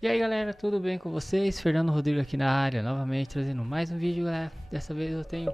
E aí galera, tudo bem com vocês? Fernando Rodrigo aqui na área, novamente trazendo mais um vídeo galera Dessa vez eu tenho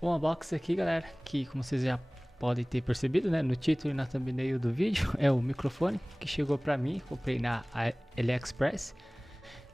um unboxing aqui galera Que como vocês já podem ter percebido né, no título e na thumbnail do vídeo É o microfone que chegou pra mim, comprei na AliExpress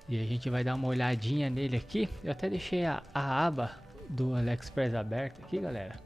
E a gente vai dar uma olhadinha nele aqui Eu até deixei a, a aba do AliExpress aberta aqui galera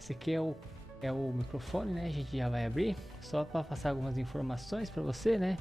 Esse aqui é o é o microfone, né? A gente já vai abrir, só para passar algumas informações para você, né?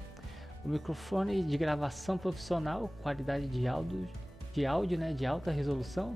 O microfone de gravação profissional, qualidade de áudio, de áudio, né, de alta resolução.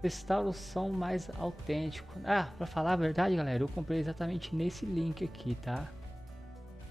Testar o som mais autêntico. Ah, para falar a verdade, galera, eu comprei exatamente nesse link aqui, tá?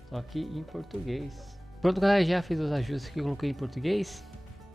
Só que em português. Pronto, galera, já fiz os ajustes que eu coloquei em português,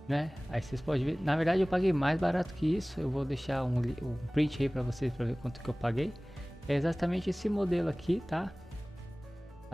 né? Aí vocês podem ver. Na verdade, eu paguei mais barato que isso. Eu vou deixar um, um print aí para vocês para ver quanto que eu paguei. É exatamente esse modelo aqui, tá?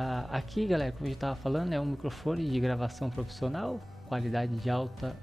Ah, aqui, galera, como eu estava falando, é um microfone de gravação profissional, qualidade de alta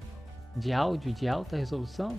de áudio de alta resolução,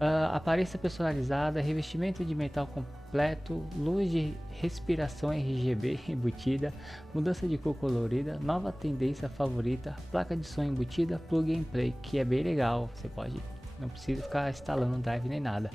ah, aparência personalizada, revestimento de metal completo, luz de respiração RGB embutida, mudança de cor colorida, nova tendência favorita, placa de som embutida, plug and play, que é bem legal. Você pode, não precisa ficar instalando drive nem nada.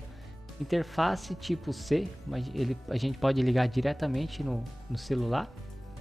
Interface tipo C, mas ele, a gente pode ligar diretamente no, no celular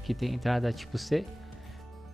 que tem entrada tipo C,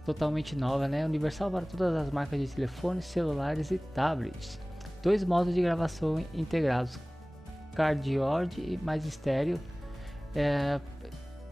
totalmente nova, né? Universal para todas as marcas de telefones, celulares e tablets. Dois modos de gravação integrados, cardioid e mais estéreo, é,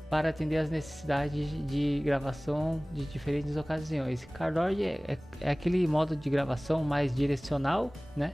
para atender as necessidades de gravação de diferentes ocasiões. Cardioid é, é, é aquele modo de gravação mais direcional, né?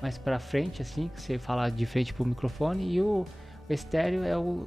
Mais para frente, assim, que você fala de frente para o microfone, e o estéreo é o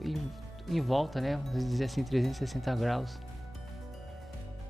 em volta, né? Vamos dizer assim, 360 graus.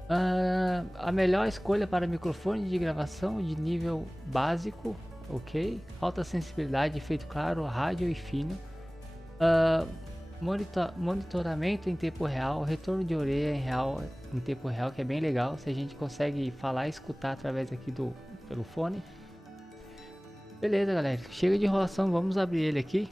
Uh, a melhor escolha para microfone de gravação de nível básico, ok? Alta sensibilidade, efeito claro, rádio e fino. Uh, monitor, monitoramento em tempo real, retorno de orelha em real em tempo real, que é bem legal. Se a gente consegue falar e escutar através aqui do pelo fone. Beleza, galera. Chega de enrolação, vamos abrir ele aqui.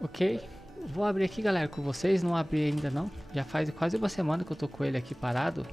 Ok? Vou abrir aqui, galera, com vocês. Não abri ainda não. Já faz quase uma semana que eu tô com ele aqui parado.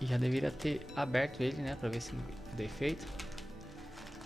E já deveria ter aberto ele, né? Pra ver se não deu efeito.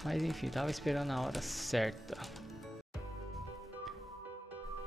Mas enfim, tava esperando a hora certa.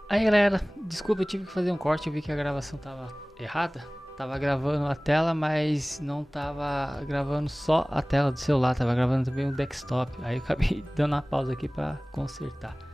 Aí, galera. Desculpa, eu tive que fazer um corte. Eu vi que a gravação tava errada. Tava gravando a tela, mas não tava gravando só a tela do celular. Tava gravando também o desktop. Aí eu acabei dando uma pausa aqui pra consertar.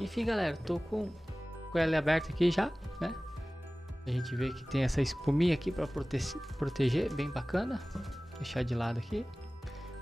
Enfim, galera, tô com, com ela aberta aqui já, né? A gente vê que tem essa espuminha aqui para prote proteger, bem bacana. Deixar de lado aqui.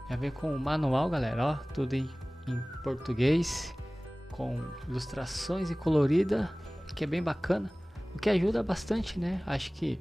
Já vem com o manual, galera, ó, tudo em, em português, com ilustrações e colorida, que é bem bacana. O que ajuda bastante, né? Acho que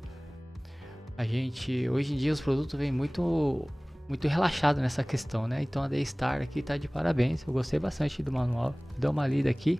a gente, hoje em dia os produtos vêm muito muito relaxado nessa questão, né? Então a Daystar aqui tá de parabéns. Eu gostei bastante do manual. Dou uma lida aqui.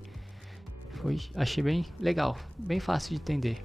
Foi, achei bem legal, bem fácil de entender.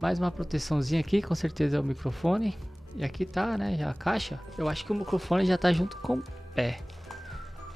Mais uma proteçãozinha aqui, com certeza é o microfone. E aqui tá, né, já a caixa. Eu acho que o microfone já tá junto com o pé.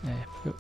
É, eu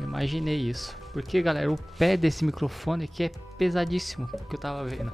imaginei isso. Porque, galera, o pé desse microfone aqui é pesadíssimo, que eu tava vendo.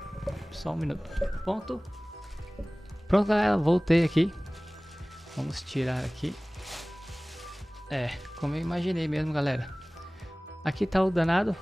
Só um minuto. Ponto. Pronto, galera, voltei aqui. Vamos tirar aqui. É, como eu imaginei mesmo, galera. Aqui tá o danado.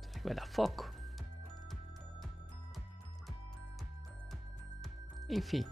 Será que vai dar foco? Enfim.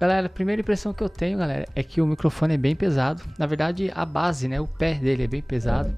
Galera, a primeira impressão que eu tenho, galera, é que o microfone é bem pesado. Na verdade, a base, né, o pé dele é bem pesado.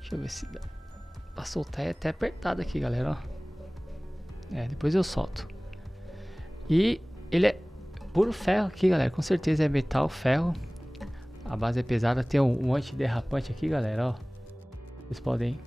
Deixa eu ver se dá pra soltar. É até apertado aqui, galera, ó. É, depois eu solto. E ele é puro ferro aqui, galera. Com certeza é metal, ferro. A base é pesada. Tem um, antiderrapante aqui, galera, ó. Vocês podem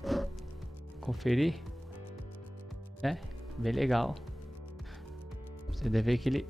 conferir. Né? Bem legal. Você deve ver que ele...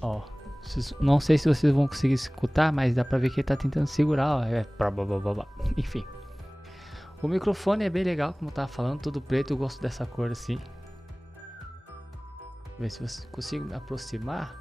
Ó. Não sei se vocês vão conseguir escutar, mas dá pra ver que ele tá tentando segurar, ó. É... Enfim. O microfone é bem legal, como eu tava falando. Tudo preto, eu gosto dessa cor assim. Ver se você consigo me aproximar.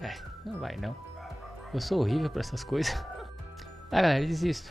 É, não vai não. Eu sou horrível para essas coisas. Ah, galera, desisto.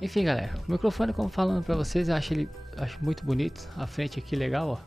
Enfim, galera, o microfone, como falando para vocês, eu acho ele acho muito bonito. A frente aqui legal, ó.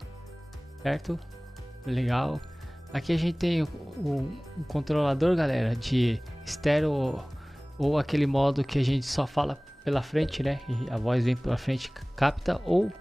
Certo? Legal. Aqui a gente tem um, um controlador, galera, de estéreo ou aquele modo que a gente só fala pela frente, né? E a voz vem pela frente, capta, ou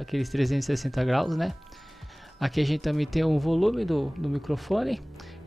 aqueles 360 graus, né? Aqui a gente também tem o volume do, do microfone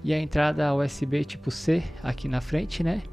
e a entrada USB tipo C aqui na frente, né?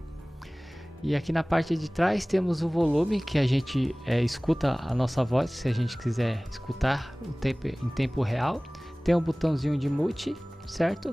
E aqui na parte de trás temos o volume que a gente é, escuta a nossa voz, se a gente quiser escutar o tempo, em tempo real. Tem um botãozinho de mute, certo?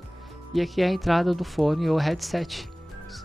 E aqui é a entrada do fone ou headset,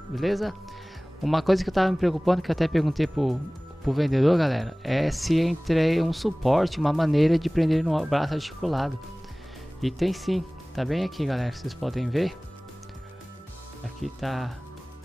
beleza? Uma coisa que eu tava me preocupando, que eu até perguntei pro, pro vendedor, galera, é se entrei um suporte, uma maneira de prender no braço articulado. E tem sim, tá bem aqui, galera, vocês podem ver. Aqui tá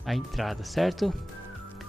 a entrada, certo?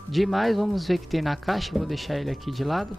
Demais, vamos ver o que tem na caixa. Vou deixar ele aqui de lado.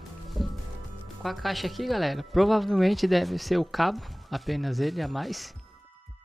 Com a caixa aqui, galera, provavelmente deve ser o cabo, apenas ele a mais,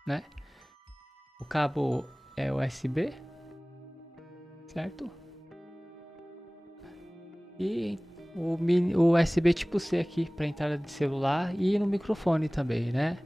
né? O cabo é USB, certo? E o, mini, o USB tipo C aqui para entrada de celular e no microfone também, né?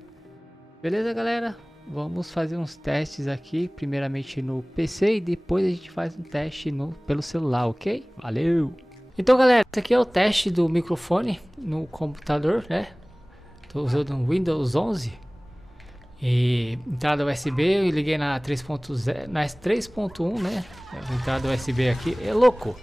Beleza, galera? Vamos fazer uns testes aqui, primeiramente no PC e depois a gente faz um teste no, pelo celular, ok? Valeu! Então galera, esse aqui é o teste do microfone no computador, né? Estou usando um Windows 11 e entrada USB, eu liguei na 3.0, na 3.1, né? Entrada USB aqui, é louco!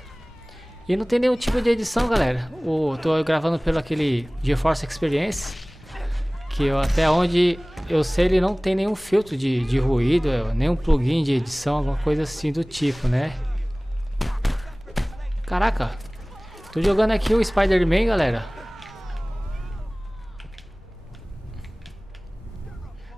E não tem nenhum tipo de edição, galera. O, tô gravando pelo aquele GeForce Experience, que eu, até onde eu sei ele não tem nenhum filtro de, de ruído, é, nenhum plugin de edição, alguma coisa assim do tipo, né? Caraca, tô jogando aqui o Spider-Man, galera.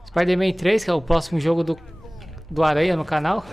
Spider-Man 3, que é o próximo jogo do, do Aranha no canal.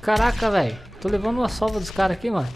Caraca, velho. Tô levando uma sova dos caras aqui, mano.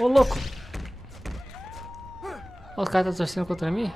Ô, louco. Ó, os caras tá torcendo contra mim.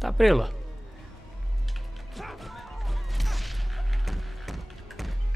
Tá prela.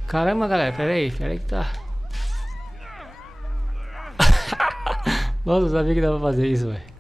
Caramba, galera, pera aí, pera aí que tá... Nossa, eu sabia que dava pra fazer isso, velho.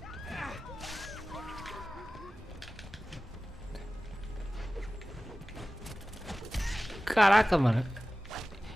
Caraca, mano.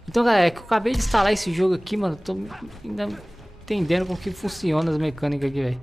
Então, galera, é que eu acabei de instalar esse jogo aqui, mano. Tô ainda entendendo como que funciona as mecânicas aqui, velho.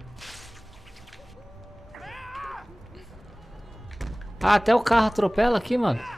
Ah, até o carro atropela aqui, mano.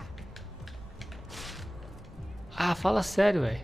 Ah, fala sério, velho.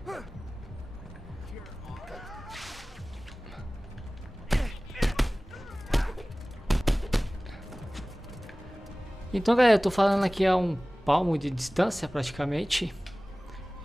Então, galera, eu tô falando aqui a um palmo de distância, praticamente.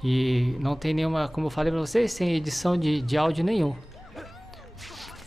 E não tem nenhuma, como eu falei pra vocês, sem edição de, de áudio nenhum.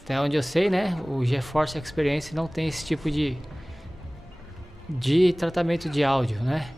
Até onde eu sei, né, o GeForce Experience não tem esse tipo de, de tratamento de áudio, né?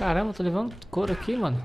Caramba, tô levando couro aqui, mano.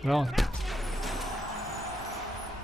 Pronto.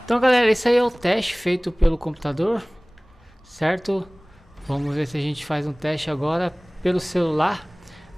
Então, galera, esse aí é o teste feito pelo computador, certo? Vamos ver se a gente faz um teste agora pelo celular.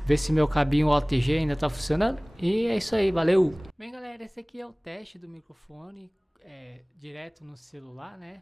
Ver se meu cabinho OTG ainda tá funcionando. E é isso aí, valeu! Bem, galera, esse aqui é o teste do microfone é, direto no celular, né?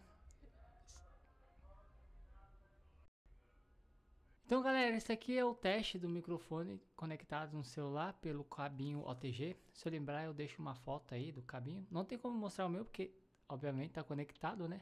Então galera, esse aqui é o teste do microfone conectado no celular pelo cabinho OTG. Se eu lembrar eu deixo uma foto aí do cabinho. Não tem como mostrar o meu porque obviamente está conectado, né?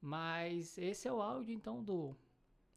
Mas esse é o áudio então do,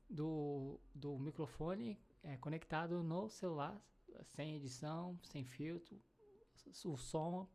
do, do microfone é, conectado no celular, sem edição, sem filtro, o som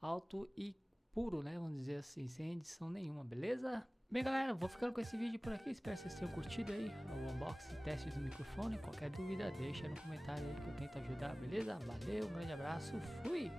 alto e puro, né? Vamos dizer assim, sem edição nenhuma, beleza? Bem galera, vou ficando com esse vídeo por aqui, espero que vocês tenham curtido aí o unboxing, teste do microfone, qualquer dúvida deixa no comentário aí que eu tento ajudar, beleza? Valeu, um grande abraço, fui!